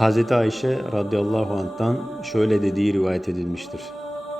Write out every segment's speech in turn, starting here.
Hz. Ayşe radıyallahu anh'tan şöyle dediği rivayet edilmiştir.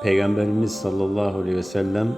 Peygamberimiz sallallahu aleyhi ve sellem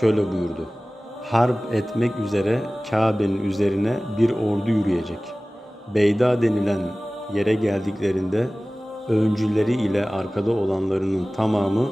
şöyle buyurdu. Harp etmek üzere Kabe'nin üzerine bir ordu yürüyecek. Beyda denilen yere geldiklerinde öncüleri ile arkada olanlarının tamamı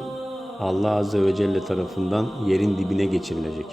Allah Azze ve Celle tarafından yerin dibine geçirilecek.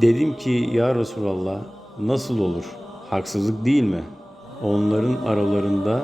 Dedim ki ya Resulallah nasıl olur? Haksızlık değil mi? Onların aralarında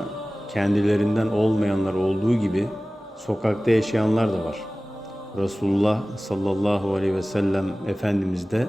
kendilerinden olmayanlar olduğu gibi sokakta yaşayanlar da var. Resulullah sallallahu aleyhi ve sellem Efendimiz de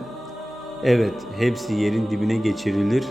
evet hepsi yerin dibine geçirilir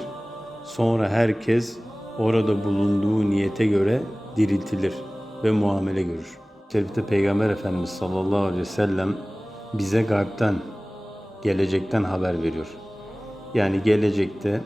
sonra herkes orada bulunduğu niyete göre diriltilir ve muamele görür. Şerifte Peygamber Efendimiz sallallahu aleyhi ve sellem bize gaybden, gelecekten haber veriyor. Yani gelecekte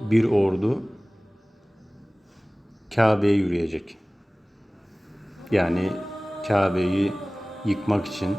bir ordu Kabe'ye yürüyecek. Yani Kabe'yi yıkmak için,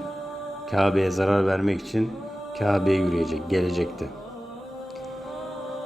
Kabe'ye zarar vermek için Kabe'ye yürüyecek gelecekte.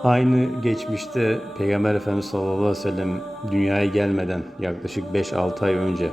Aynı geçmişte Peygamber Efendimiz sallallahu aleyhi ve sellem dünyaya gelmeden yaklaşık 5-6 ay önce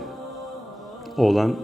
olan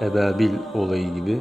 Ebabil olayı gibi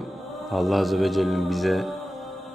Allah Azze ve Celle'nin bize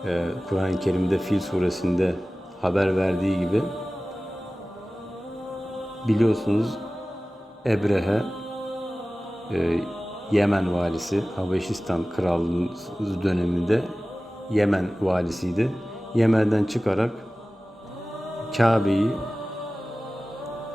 e, Kur'an-ı Kerim'de Fil suresinde haber verdiği gibi biliyorsunuz Ebrehe e, Yemen valisi Habeşistan Krallığı döneminde Yemen valisiydi. Yemen'den çıkarak Kabe'yi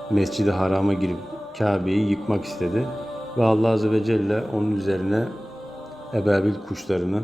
Mescid-i Haram'a girip Kabe'yi yıkmak istedi. Ve Allah Azze ve Celle onun üzerine ebabil kuşlarını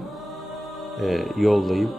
e, yollayıp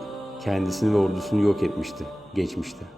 kendisini ve ordusunu yok etmişti, geçmişti.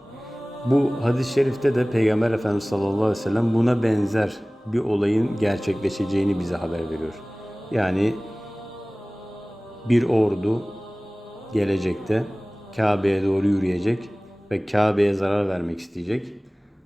Bu hadis-i şerifte de Peygamber Efendimiz sallallahu aleyhi ve sellem buna benzer bir olayın gerçekleşeceğini bize haber veriyor. Yani bir ordu gelecekte Kabe'ye doğru yürüyecek ve Kabe'ye zarar vermek isteyecek.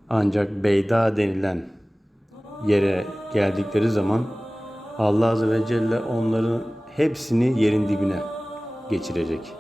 Ancak Beyda denilen yere geldikleri zaman Allah Azze ve Celle onların hepsini yerin dibine geçirecek.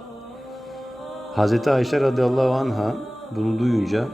Hz. Ayşe radıyallahu anha bunu duyunca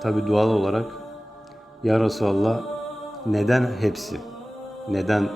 tabi doğal olarak Ya Resulallah neden hepsi? Neden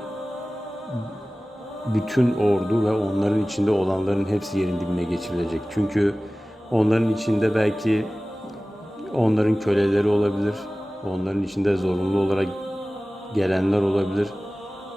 bütün ordu ve onların içinde olanların hepsi yerin dibine geçirilecek? Çünkü onların içinde belki onların köleleri olabilir. Onların içinde zorunlu olarak gelenler olabilir.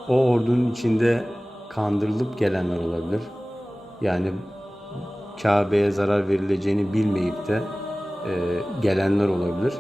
O ordunun içinde kandırılıp gelenler olabilir. Yani Kabe'ye zarar verileceğini bilmeyip de gelenler olabilir.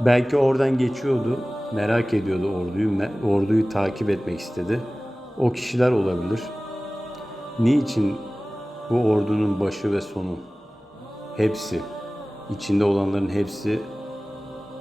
Belki oradan geçiyordu, merak ediyordu orduyu, orduyu takip etmek istedi. O kişiler olabilir. Niçin bu ordunun başı ve sonu hepsi, içinde olanların hepsi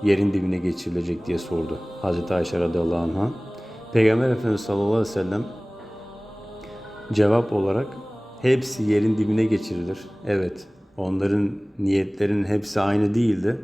yerin dibine geçirilecek diye sordu Hazreti Ayşe radıyallahu anh'a. Peygamber Efendimiz sallallahu aleyhi ve sellem cevap olarak hepsi yerin dibine geçirilir. Evet, onların niyetlerinin hepsi aynı değildi.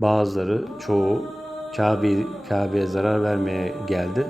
Bazıları, çoğu Kabe, Kabe'ye zarar vermeye geldi.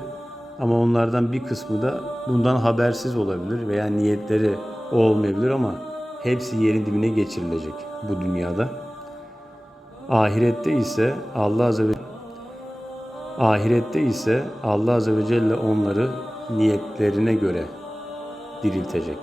Ama onlardan bir kısmı da bundan habersiz olabilir veya niyetleri olmayabilir ama hepsi yerin dibine geçirilecek bu dünyada. Ahirette ise Allah Azze ve Ahirette ise Allah Azze ve Celle onları niyetlerine göre diriltecek.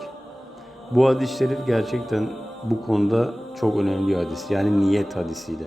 Bu hadis-i şerif gerçekten bu konuda çok önemli bir hadis. Yani niyet hadisiyle.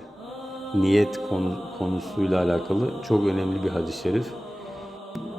Niyet konu, konusuyla alakalı çok önemli bir hadis-i şerif.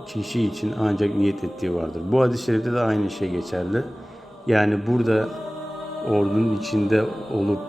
Kişi için ancak niyet ettiği vardır. Bu hadis-i şerifte de aynı şey geçerli. Yani burada ordunun içinde olup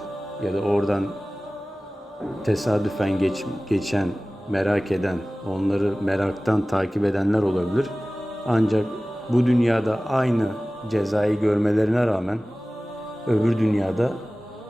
ya da oradan tesadüfen geç, geçen, merak eden, onları meraktan takip edenler olabilir. Ancak bu dünyada aynı cezayı görmelerine rağmen öbür dünyada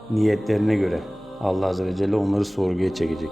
niyetlerine göre Allah Azze ve Celle onları sorguya çekecek.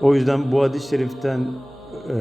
O yüzden bu hadis-i şeriften e,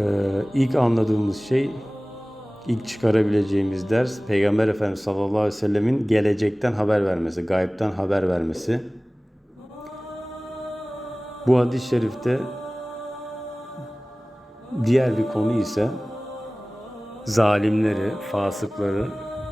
ilk anladığımız şey, ilk çıkarabileceğimiz ders Peygamber Efendimiz sallallahu aleyhi ve sellemin gelecekten haber vermesi, gayipten haber vermesi. Bu hadis-i şerifte diğer bir konu ise zalimleri, fasıkları,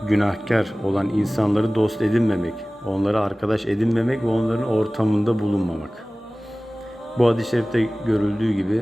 günahkar olan insanları dost edinmemek, onları arkadaş edinmemek ve onların ortamında bulunmamak. Bu hadis-i şerifte görüldüğü gibi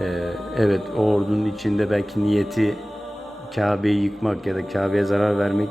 e, evet o ordunun içinde belki niyeti Kabe'yi yıkmak ya da Kabe'ye zarar vermek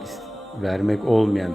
vermek olmayan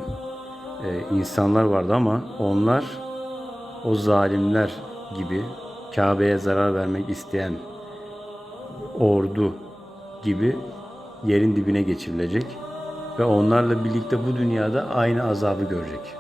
e, insanlar vardı ama onlar o zalimler gibi Kabe'ye zarar vermek isteyen ordu gibi yerin dibine geçirilecek ve onlarla birlikte bu dünyada aynı azabı görecek.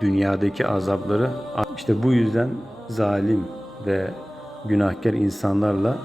Dünyadaki azapları işte bu yüzden zalim ve günahkar insanlarla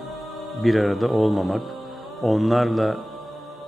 bir arada olmamak, onlarla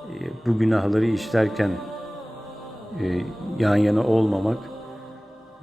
e, bu günahları işlerken e, yan yana olmamak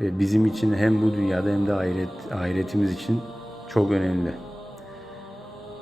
e, bizim için hem bu dünyada hem de ahiret ahiretimiz için çok önemli.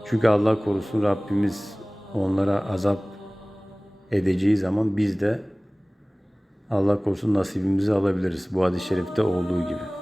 Çünkü Allah korusun Rabbimiz onlara azap edeceği zaman biz de Allah korusun nasibimizi alabiliriz. Bu hadis-i şerifte olduğu gibi.